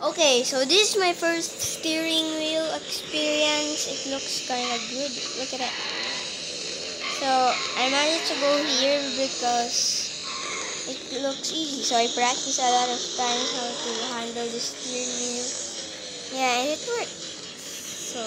Okay, so this is my first steering wheel experience. It looks kind of good. Look at that. So I managed to go here because it looks easy. So I practice a lot of times how to handle the steering wheel. Yeah, and it works. So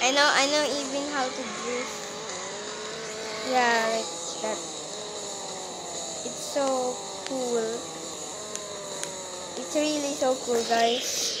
I know I know even how to drift. Yeah, like that. It's so cool. It's really so cool, guys.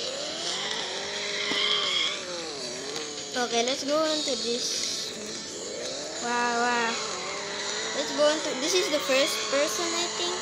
Okay, let's go into this. Wow, wow. Let's go into this is the first person, I think.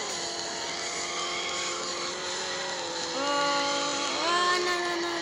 Oh, ah, no, no, no.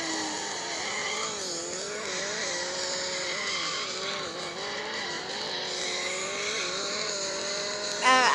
Uh,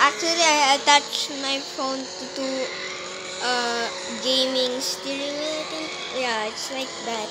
attached my phone to, to uh, gaming steering wheel, I think. Yeah, it's like that.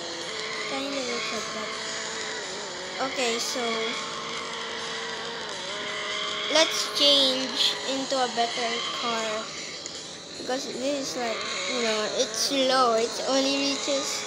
Kind of looks like that. Okay, so let's change into a better car because this is like you know it's slow. It only reaches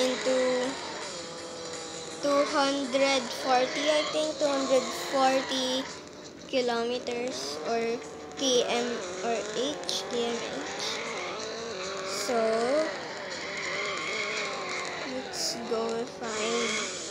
into 240, I think 240 kilometers or km or h. So let's go find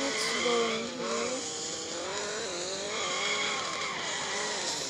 Let's go in here.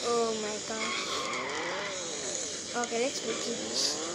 Oh my gosh. Okay, let's go to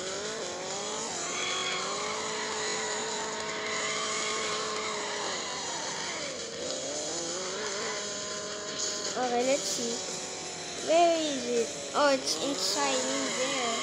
Okay, let's see. Where is it? Oh, it's inside in there.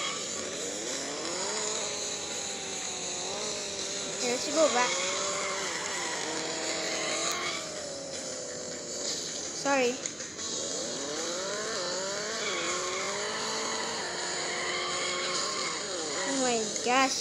Okay, let's go back. Sorry. Oh my gosh.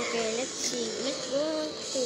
Okay, let's see. Let's go to,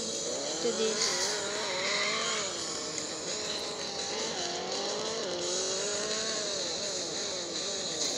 to this.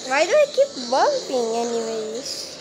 Why do I keep bumping anyways?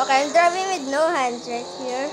Okay, I'm driving with no hands right here.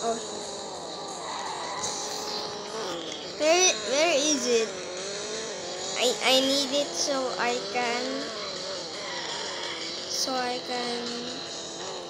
Oh. Where, where is it? I, I need it so I can so I can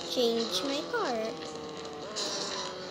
change my car.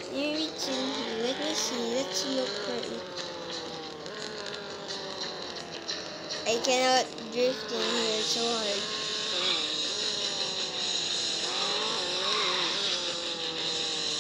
In here. Let me see. Let's look for it. I cannot drift in here. So hard.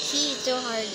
See, it's so hard.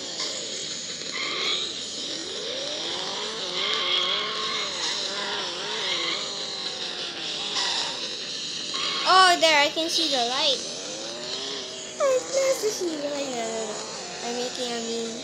Oh, there, I can see the light. It's nice to see the light. No, no, no. I'm making a meme.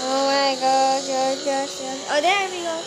Oh my god, gosh, gosh, gosh. Oh, there we go.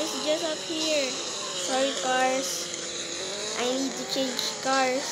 It's just up here. Sorry, cars. I need to change cars.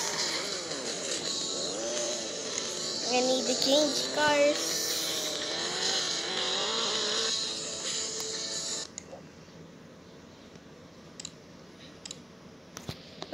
I need to change cars.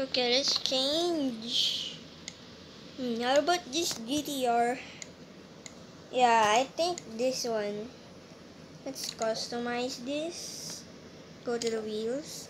Okay, let's change. Hmm, how about this GTR? Yeah, I think this one. Let's customize this. Go to the wheels.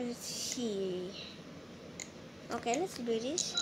Let's see. Okay, let's do this.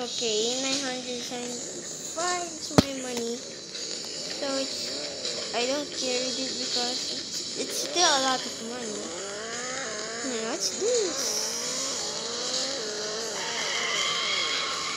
Okay, 975 is my money. So it's, I don't care with it because it's, still a lot of money. What's this?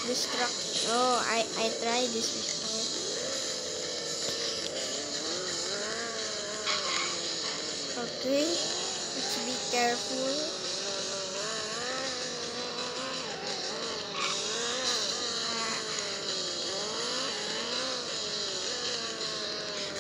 Destruction. Oh, I, I tried this before. Okay, let's be careful.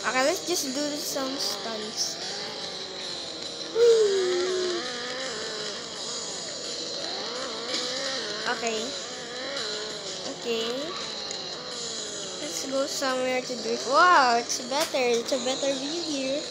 Okay, let's just do some stunts. Okay. Okay. Let's go somewhere to drift. Wow, it's better. It's a better view here.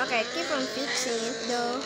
Okay, keep on fixing it though.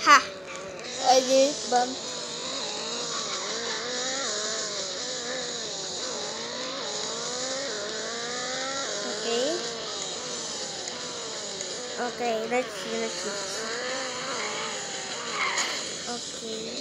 Ha! I did bump. Okay. Okay, let's see, let's see. Okay.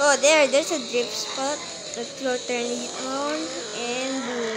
Oh, there, there's a drip spot. Let's go turn it on and boom.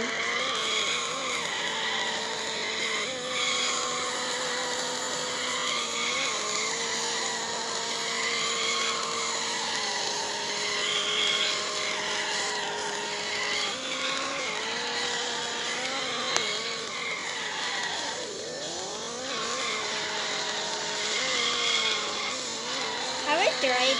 I?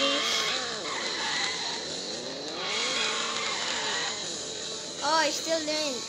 Oh, I still didn't.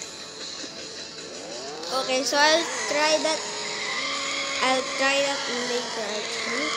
Okay, so I'll try that. I'll try that later actually.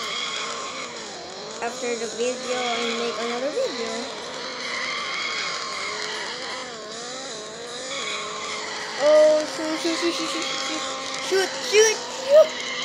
After the video, I'll make another video. Oh, shoot, shoot, shoot, shoot, shoot, shoot, shoot, shoot.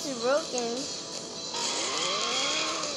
This is broken.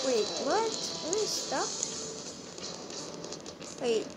Wait, what? Let me stop. Wait.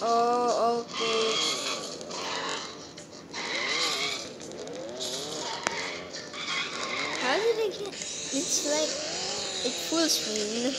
Oh, okay. How did I get? It's like it full screen.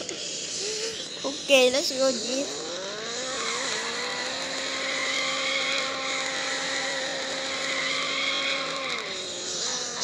okay, let's go deep.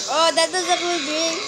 Oh, that was a cool green.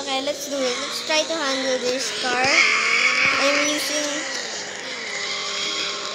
Okay, let's do it. Let's try to handle this car. I'm using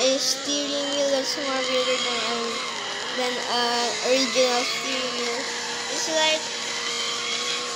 a steering wheel that's more bigger than um, than uh, original steering wheel. It's like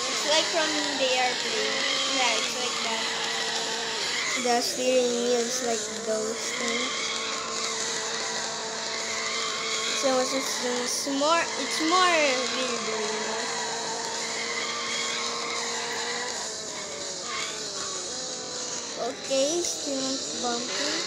it's like from the airplane. Yeah, it's like that. The steering wheel is like those things. So it's, it's more it's more visible, you know. Okay, still bumping.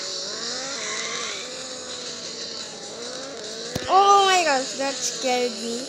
Oh my gosh, that scared me.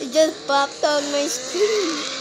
It just popped on my screen.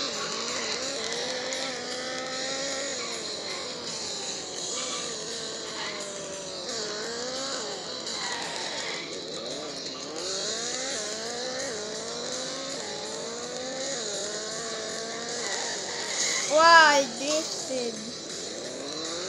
I drifted.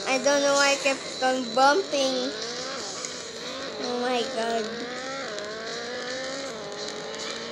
I don't know why I kept on bumping. Oh my god.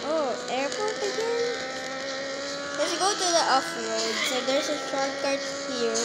Oh, airport again? Let's go to the off-road. So there's a shortcut here.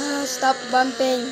Ah, stop bumping.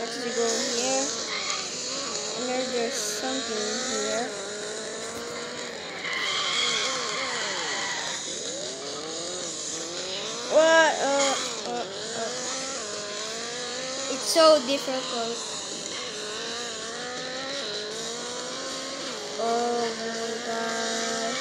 Let's go here. And there's something here. What? Uh, uh, uh. It's so difficult. Oh my gosh.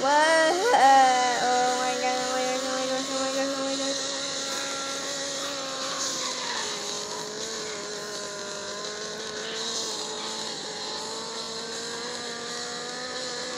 What? Oh my god, oh my gosh, oh my gosh, oh my gosh, oh my gosh.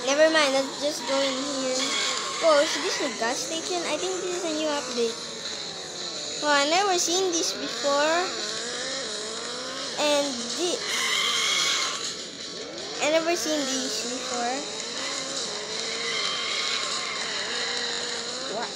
Never mind, let's just go in here. Oh, is this a gas station? I think this is a new update. Well, I never seen this before. And this. I never seen this before. What?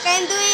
Okay, I'm doing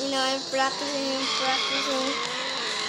You know, I'm practicing, I'm practicing.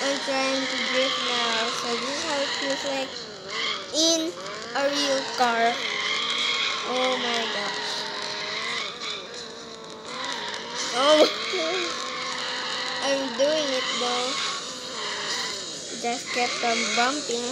I'm trying to drift now. So this is how it feels like in a real car. Oh my gosh. Oh. I'm doing it though. Just kept on bumping.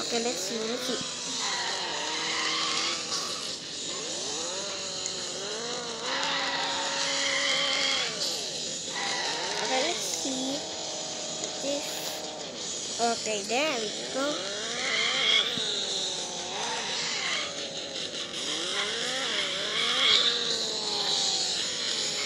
Okay, let's see, let's see. Okay, let's see Okay, there we go.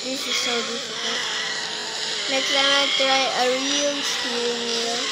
This is so difficult. Next time I'll try a real steering wheel.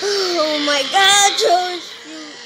Oh my god, George!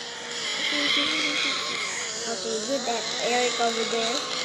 Okay, good that Eric over there.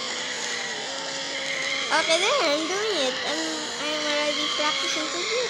Okay, there, I'm doing it. I'm, I'm already practicing to do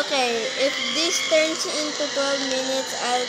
Okay, if this turns into 12 minutes, I'll,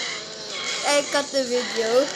I'll cut the video.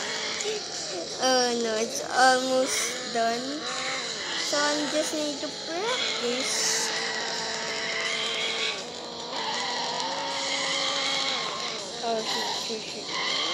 oh no, it's almost done. So I just need to practice. Oh shoot, shoot, shoot.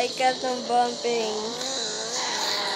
I kept on bumping.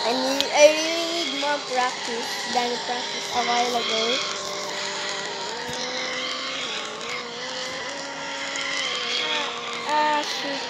I need I really need more practice than practice a while ago. Ah, shoot.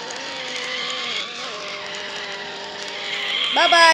Bye bye.